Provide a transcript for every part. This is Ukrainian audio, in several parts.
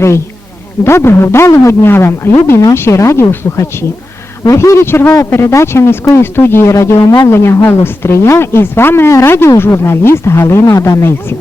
Стрий. Доброго вдалого дня вам, любі наші радіослухачі. В ефірі чергова передача міської студії радіомовлення Голос Стрия і з вами радіожурналіст Галина Адамильців.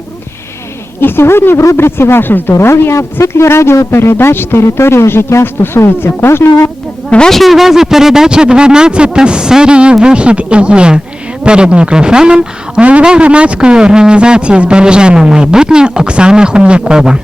І сьогодні в рубриці Ваше здоров'я в циклі радіопередач Територія життя стосується кожного. Вашій увазі передача 12 з серії Вихід є. Перед мікрофоном голова громадської організації Збережемо майбутнє Оксана Хом'якова.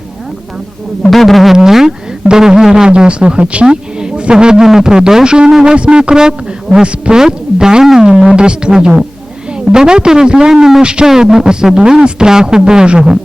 Доброго дня, дорогі радіослухачі. Сьогодні ми продовжуємо восьмий крок Господь дай мені мудрість твою. Давайте розглянемо ще одну особливість страху Божого.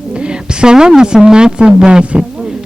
Псалом 18.10.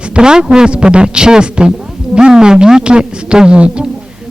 Страх Господа чистий, він навіки стоїть.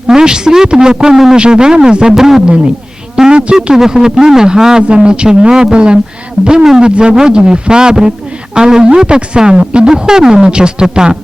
Наш світ, в якому ми живемо, забруднений. І не тільки вихлопними газами, Чорнобилем, димом від заводів і фабрик, але є так само і духовна нечистота.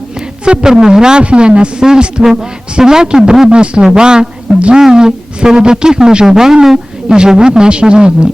Це порнографія, насильство, всілякі брудні слова, дії, серед яких ми живемо і живуть наші рідні.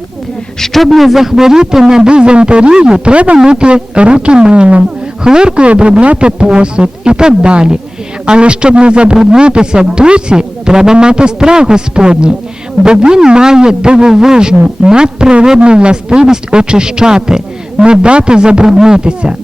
Щоб не захворіти на дизентерію, треба мити руки милом, хлоркою обробляти посуд і так далі. Але щоб не забруднитися в дусі, треба мати страх Господній, бо він має дивовижну, надприродну властивість очищати, не дати забруднитися.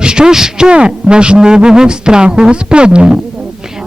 Що ще важливого в страху Господньому?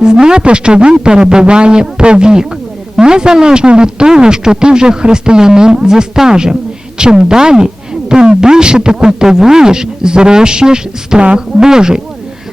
Знати, що він перебуває повік, незалежно від того, що ти вже християнин зі стажем. Чим далі, тим більше ти культивуєш, зрощуєш страх Божий.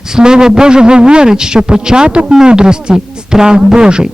Слово Боже говорить, що початок мудрості страх Божий.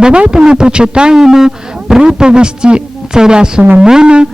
Давайте ми прочитаємо приповісті царя Соломона,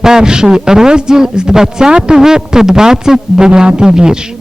перший розділ з 20 по 29 вірш.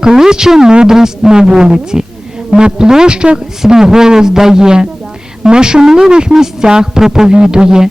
Кличе мудрість на вулиці, на площах свій голос дає, на шумливих місцях проповідує,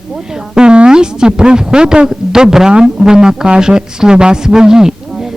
у місті при входах до брам вона каже слова свої.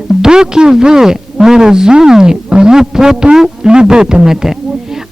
Доки ви, нерозумні, глупоту любитимете,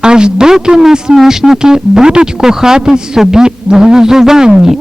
аж доки насмішники будуть кохатись собі в глузуванні,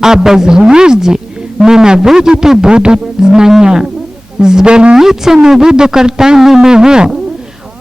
а безглузді ненавидіти будуть знання. Зверніться на ви до картання мого.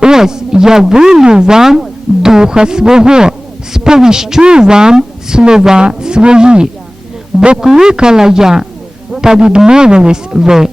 Ось я вилю вам духа свого, сповіщу вам слова свої. Бо кликала я, та відмовились ви.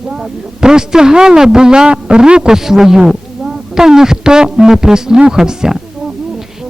Простягала була руку свою, та ніхто не прислухався.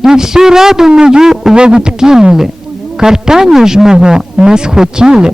І всю раду мою ви відкинули, картання ж мого не схотіли.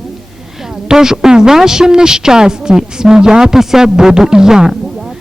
Тож у вашім нещасті сміятися буду і я,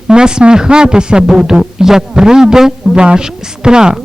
насміхатися буду, як прийде ваш страх.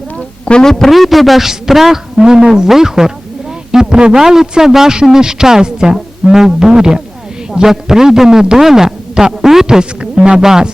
Коли прийде ваш страх, немов вихор, і привалиться ваше нещастя, мов буря, як прийде недоля та утиск на вас,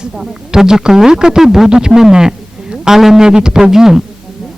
тоді кликати будуть мене, але не відповім.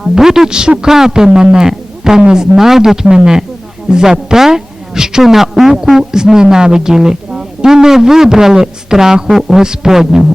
Будуть шукати мене, та не знайдуть мене за те, що науку зненавиділи і не вибрали страху Господнього.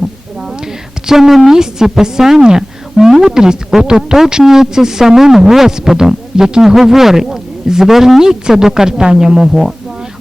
В цьому місці Писання мудрість ототожнюється з самим Господом, який говорить, зверніться до картання мого.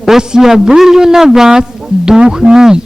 Ось я вилю на вас дух мій,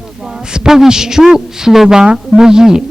сповіщу слова мої.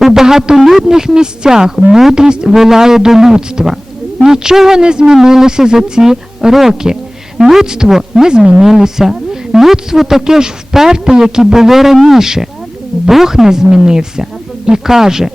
У багатолюдних місцях мудрість волає до людства. Нічого не змінилося за ці роки. Людство не змінилося. Людство таке ж вперте, як і було раніше. Бог не змінився і каже,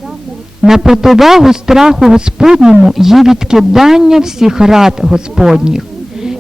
на противагу страху Господньому є відкидання всіх рад Господніх,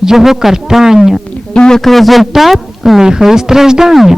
його картання і як результат лиха і страждання.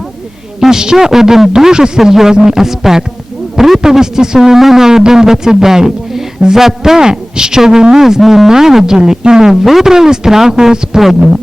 І ще один дуже серйозний аспект приповісті Соломона 1.29 за те, що вони зненавиділи і не вибрали страху Господнього.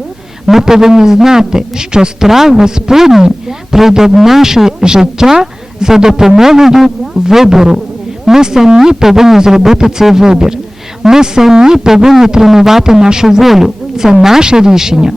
Ми повинні знати, що страх Господній прийде в наше життя за допомогою вибору. Ми самі повинні зробити цей вибір. Ми самі повинні тренувати нашу волю. Це наше рішення.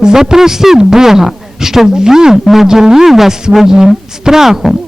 Запросіть Бога, щоб Він наділив вас своїм страхом.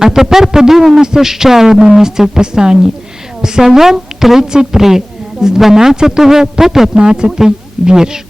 А тепер подивимося ще одне місце в Писанні. Псалом 33 з 12 по 15 вірш.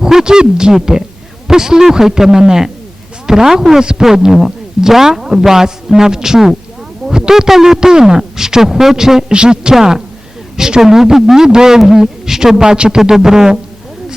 Ходіть, діти, послухайте мене, страху Господнього Я вас навчу. Хто та людина, що хоче життя, що любить дні довгі, щоб бачити добро?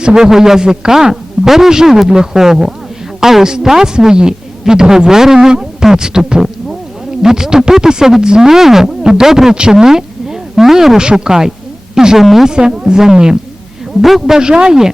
Свого язика бережи від лихого, а уста свої від говорення підступу. Відступитися від злого і добре чини, миру шукай і женися за ним. Бог бажає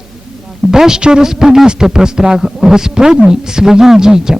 дещо розповісти про страх Господній своїм дітям,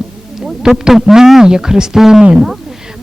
тобто мені, як християнину.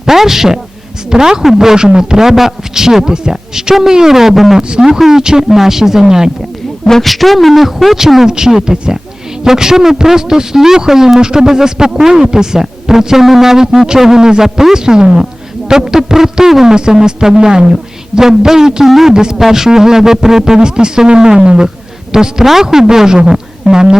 Перше, страху Божому треба вчитися, що ми і робимо, слухаючи наші заняття. Якщо ми не хочемо вчитися, якщо ми просто слухаємо, щоб заспокоїтися, при цьому навіть нічого не записуємо, тобто противимося наставлянню, як деякі люди з першої глави приповісті Соломонових, то страху Божого нам не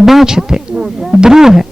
бачити. Друге,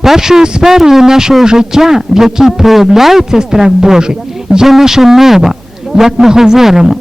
першою сферою нашого життя, в якій проявляється страх Божий, є наша мова, як ми говоримо.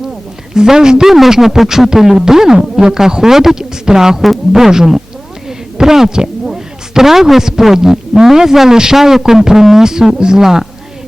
Завжди можна почути людину, яка ходить в страху Божому. Третє. Страх Господній не залишає компромісу зла.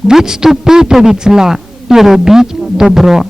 Відступите від зла і робіть добро.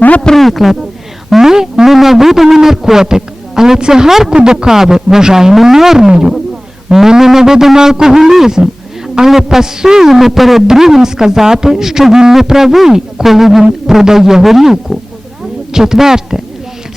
Наприклад, ми ненавидимо наркотик, але цигарку до кави вважаємо нормою. Ми ненавидимо алкоголізм, але пасуємо перед другим сказати, що він не правий, коли він продає горілку. Четверте.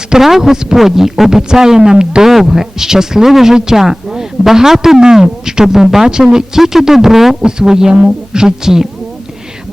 Страх Господній обіцяє нам довге, щасливе життя, багато днів, щоб ми бачили тільки добро у своєму житті.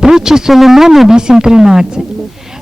Притчі Соломона 8.13.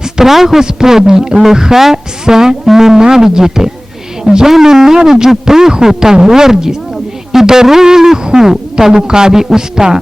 Страх Господній лихе все ненавидіти. Я ненавиджу пиху та гордість, і дорогу лиху та лукаві уста.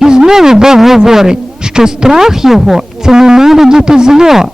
І знову Бог говорить, що страх його це ненавидіти зло.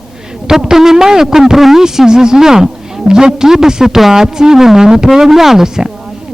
Тобто немає компромісів зі злом, в якій би ситуації воно не проявлялося.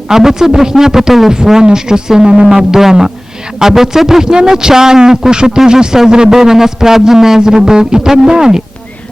Або це брехня по телефону, що сина нема вдома, або це брехня начальнику, що ти вже все зробив, а насправді не зробив, і так далі.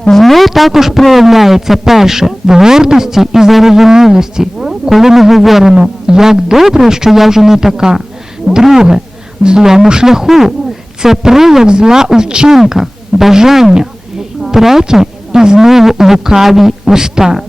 Зло також проявляється перше в гордості і зарозумілості, коли ми говоримо, як добре, що я вже не така. Друге, в злому шляху це прояв зла у вчинках, бажаннях. Третє і знову лукаві уста.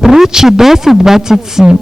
Притчі 10.27.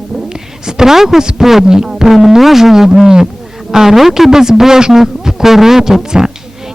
Страх Господній примножує днів, а роки безбожних вкоротяться.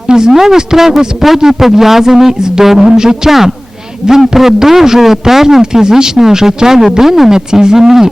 І знову страх Господній пов'язаний з довгим життям. Він продовжує термін фізичного життя людини на цій землі.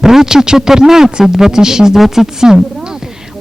Притчі 14, 26, 27.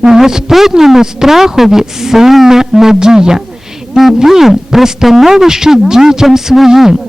У Господньому страхові сильна надія, і він пристановище дітям своїм.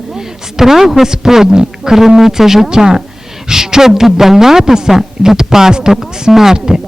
Страх Господній криниця життя, щоб віддалятися від пасток смерти.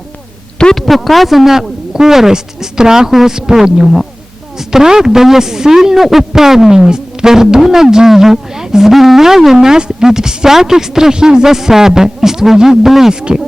Тут показана користь страху Господнього. Страх дає сильну упевненість, тверду надію, звільняє нас від всяких страхів за себе і своїх близьких.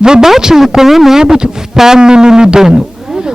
Ви бачили коли-небудь впевнену людину?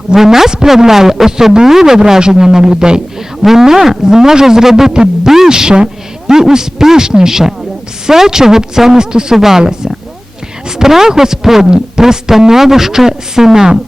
Вона справляє особливе враження на людей. Вона зможе зробити більше і успішніше все, чого б це не стосувалося. Страх Господній пристановище синам.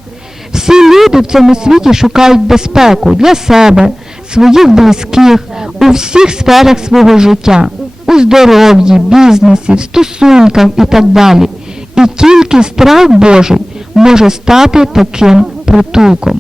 Всі люди в цьому світі шукають безпеку для себе, своїх близьких, у всіх сферах свого життя, у здоров'ї, бізнесі, в стосунках і так далі. І тільки страх Божий може стати таким притулком.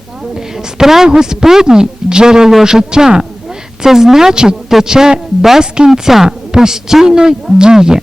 Страх Господній джерело життя. Це значить тече без кінця, постійно діє.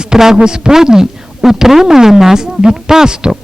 Страх Господній утримує нас від пасток.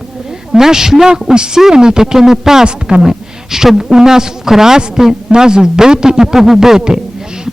Наш шлях усіяний такими пастками, щоб у нас вкрасти, нас вбити і погубити.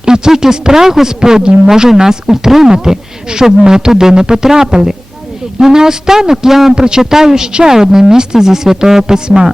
І тільки страх Господній може нас утримати, щоб ми туди не потрапили. І наостанок я вам прочитаю ще одне місце зі Святого Письма.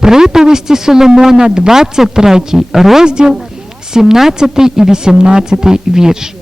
Приповісті Соломона, 23 розділ, 17 і 18 вірш.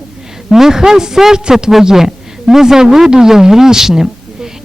Нехай серце твоє не завидує грішним,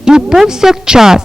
і повсякчас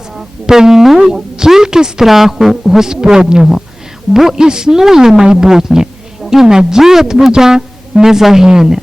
пильнуй тільки страху Господнього, бо існує майбутнє, і надія твоя не загине.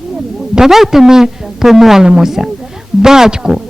Давайте ми помолимося. Батьку,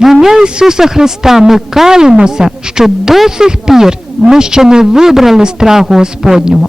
в ім'я Ісуса Христа ми каємося, що до сих пір ми ще не вибрали страху Господнього.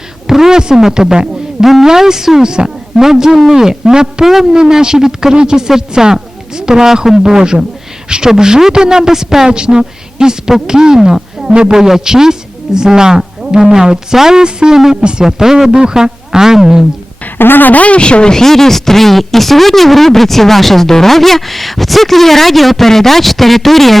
Просимо тебе, в ім'я Ісуса, наділи, наповни наші відкриті серця страхом Божим, щоб жити нам безпечно і спокійно, не боячись зла. В ім'я Отця і Сина і Святого Духа. Амінь. Нагадаю, що в ефірі Стрий. І сьогодні в рубриці Ваше здоров'я в циклі радіопередач Територія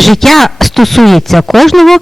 життя стосується кожного.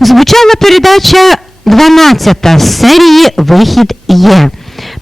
Звучала передача 12 з серії Вихід є.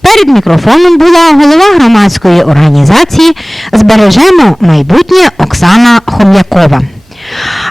Перед мікрофоном була голова громадської організації Збережемо майбутнє Оксана Хом'якова.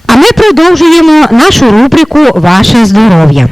А ми продовжуємо нашу рубрику Ваше здоров'я.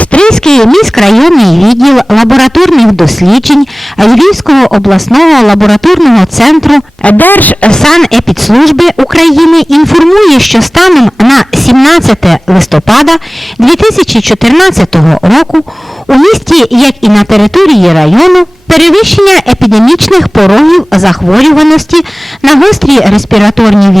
Стрийський міськрайонний відділ лабораторних досліджень Львівського обласного лабораторного центру Держсанепідслужби України інформує, що станом на 17 листопада 2014 року у місті, як і на території району, перевищення епідемічних порогів захворюваності на гострі респіраторні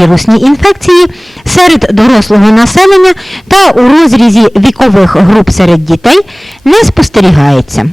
вірусні інфекції серед дорослого населення та у розрізі вікових груп серед дітей не спостерігається.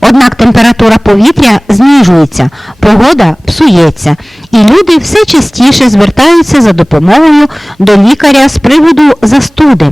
Однак температура повітря знижується, погода псується, і люди все частіше звертаються за допомогою до лікаря з приводу застуди.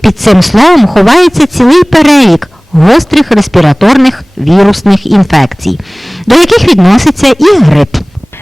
Під цим словом ховається цілий перелік гострих респіраторних вірусних інфекцій, до яких відноситься і грип.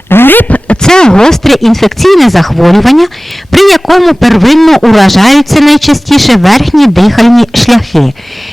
Грип це гостре інфекційне захворювання, при якому первинно уражаються найчастіше верхні дихальні шляхи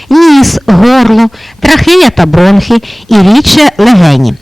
ніс, горло, трахея та бронхи і рідше легені.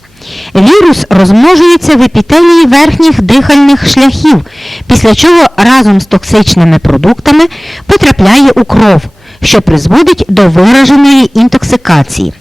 Вірус розмножується в епітелії верхніх дихальних шляхів, після чого разом з токсичними продуктами потрапляє у кров, що призводить до вираженої інтоксикації.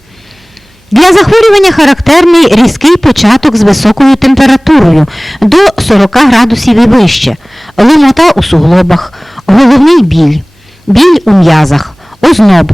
Для захворювання характерний різкий початок з високою температурою до 40 градусів і вище, ломота у суглобах, головний біль, біль у м'язах, озноб,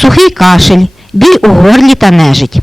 сухий кашель, біль у горлі та нежить.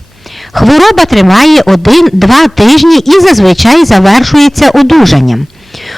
Хвороба триває 1-2 тижні і зазвичай завершується одужанням.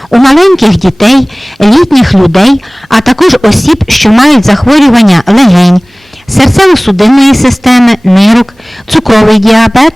У маленьких дітей, літніх людей, а також осіб, що мають захворювання легень, серцево-судинної системи, нирок, цукровий діабет,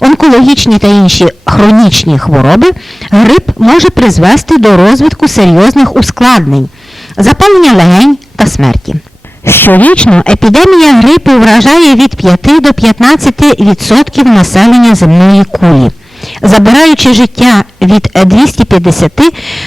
онкологічні та інші хронічні хвороби, грип може призвести до розвитку серйозних ускладнень, запалення легень та смерті. Щорічно епідемія грипу вражає від 5 до 15% населення земної кулі, забираючи життя від 250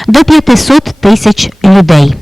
до 500 тисяч людей.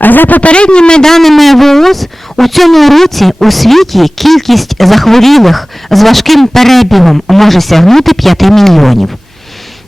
За попередніми даними ВООЗ, у цьому році у світі кількість захворілих з важким перебігом може сягнути 5 мільйонів.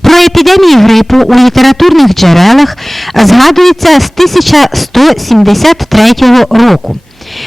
Про епідемію грипу у літературних джерелах згадується з 1173 року.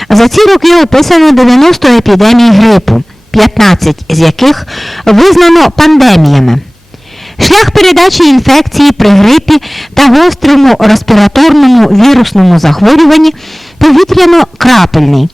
За ці роки описано 90 епідемій грипу, 15 з яких визнано пандеміями. Шлях передачі інфекції при грипі та гострому респіраторному вірусному захворюванні повітряно-крапельний.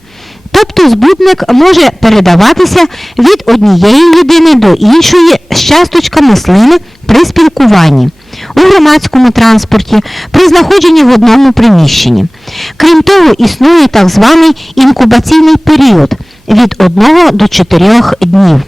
Тобто збудник може передаватися від однієї людини до іншої з часточками слини при спілкуванні, у громадському транспорті, при знаходженні в одному приміщенні. Крім того, існує так званий інкубаційний період від 1 до 4 днів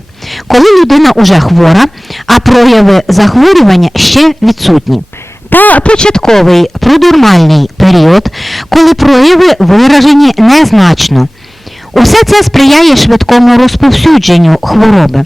коли людина уже хвора, а прояви захворювання ще відсутні. Та початковий продурмальний період, коли прояви виражені незначно. Усе це сприяє швидкому розповсюдженню хвороби.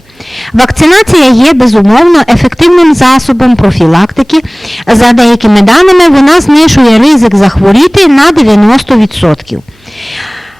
Вакцинація є безумовно ефективним засобом профілактики. За деякими даними, вона знижує ризик захворіти на 90%.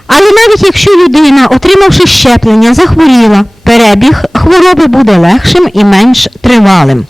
Але навіть якщо людина, отримавши щеплення, захворіла, перебіг хвороби буде легшим і менш тривалим.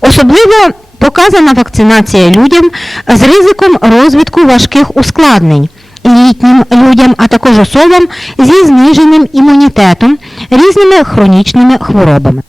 Особливо показана вакцинація людям з ризиком розвитку важких ускладнень, літнім людям, а також особам зі зниженим імунітетом, різними хронічними хворобами.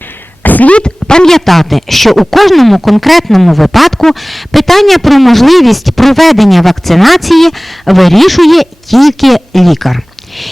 Слід пам'ятати, що у кожному конкретному випадку питання про можливість проведення вакцинації вирішує тільки лікар.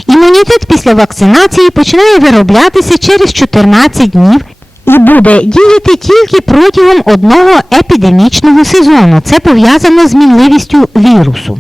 Імунітет після вакцинації починає вироблятися через 14 днів і буде діяти тільки протягом одного епідемічного сезону. Це пов'язано з мінливістю вірусу.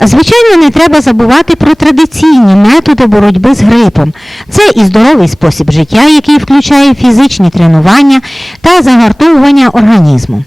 Звичайно, не треба забувати про традиційні методи боротьби з грипом. Це і здоровий спосіб життя, який включає фізичні тренування та загартовування організму.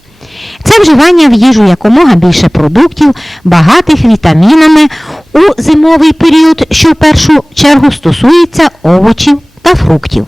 Це вживання в їжу якомога більше продуктів, багатих вітамінами у зимовий період, що в першу чергу стосується овочів та фруктів.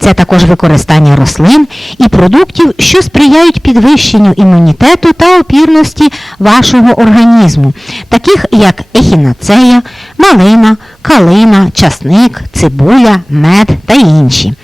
Це також використання рослин і продуктів, що сприяють підвищенню імунітету та опірності вашого організму, таких як ехінацея, малина, калина, часник, цибуля, мед та інші.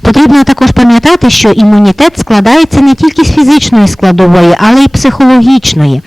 Потрібно також пам'ятати, що імунітет складається не тільки з фізичної складової, але й психологічної.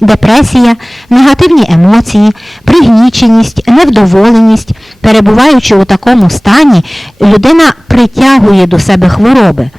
Депресія, негативні емоції, пригніченість, невдоволеність. Перебуваючи у такому стані, людина притягує до себе хвороби.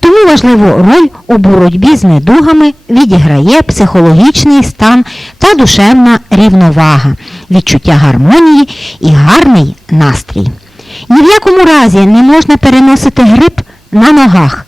Тому важливу роль у боротьбі з недугами відіграє психологічний стан та душевна рівновага, відчуття гармонії і гарний настрій. Ні в якому разі не можна переносити грип на ногах.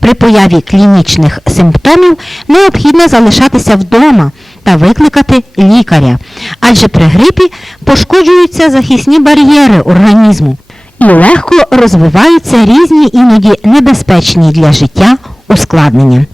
При появі клінічних симптомів необхідно залишатися вдома та викликати лікаря, адже при грипі пошкоджуються захисні бар'єри організму і легко розвиваються різні іноді небезпечні для життя ускладнення.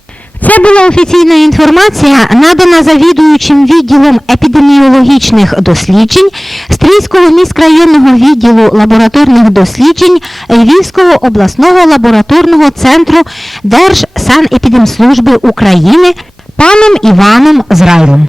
Це була офіційна інформація, надана завідуючим відділом епідеміологічних досліджень Стрийського міськрайонного відділу лабораторних досліджень Львівського обласного лабораторного центру Держсанепідемслужби України паном Іваном Зрайлом.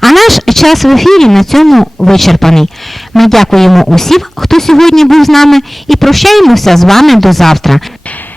А наш час в ефірі на цьому вичерпаний. Ми дякуємо усім, хто сьогодні був з нами, і прощаємося з вами до завтра.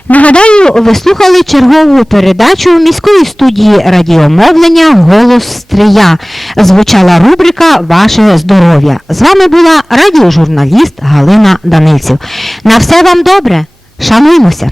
Нагадаю, ви слухали чергову передачу міської студії радіомовлення Голос Стрия. Звучала рубрика Ваше здоров'я. З вами була радіожурналіст Галина Данильців. На все вам добре. Шануймося!